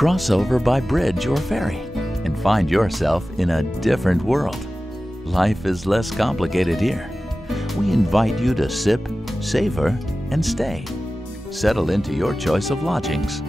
Cross over by bridge or ferry and find yourself in a different world. Life is less complicated here. We invite you to sip, savor, and stay. Settle into your choice of lodgings.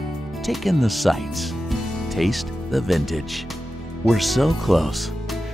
Take in the sights. Taste the vintage. We're so close.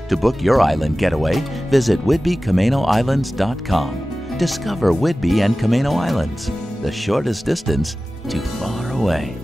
To book your island getaway, visit WhidbeyCamanoIslands.com. Discover Whidbey and Camano Islands, the shortest distance to far away.